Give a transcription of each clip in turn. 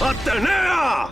¡Atenea!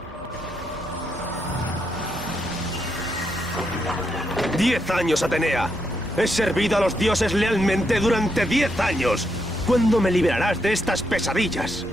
Diez años, Atenea. He servido a los dioses lealmente durante diez años. ¿Cuándo me liberarás de estas pesadillas?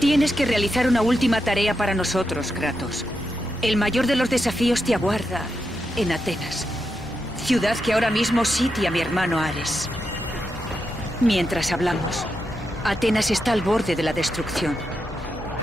Tienes que realizar una última tarea para nosotros, Kratos. El mayor de los desafíos te aguarda en Atenas. Ciudad que ahora mismo sitia a mi hermano Ares. Mientras hablamos, Atenas está al borde de la destrucción.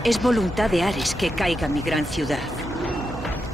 Es voluntad de Ares que caiga mi gran ciudad.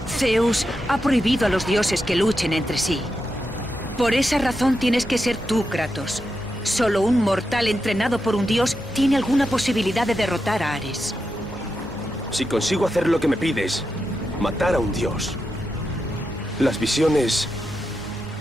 Zeus ha prohibido a los dioses que luchen entre sí. Por esa razón tienes que ser tú, Kratos. Solo un mortal entrenado por un dios tiene alguna posibilidad de derrotar a Ares. Si consigo hacer lo que me pides, matar a un dios, ¿las visiones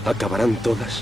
acabarán todas?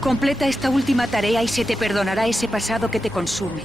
Completa esta última tarea y se te perdonará ese pasado que te consume.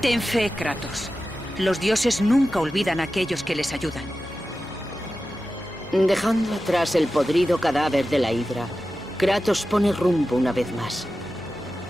Ten fe, Kratos. Los dioses nunca olvidan a aquellos que les ayudan. Dejando atrás el podrido cadáver de la Hidra, Kratos pone rumbo una vez más.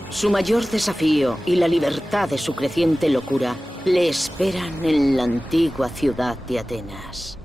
Su mayor desafío y la libertad de su creciente locura le esperan en la antigua ciudad de Atenas.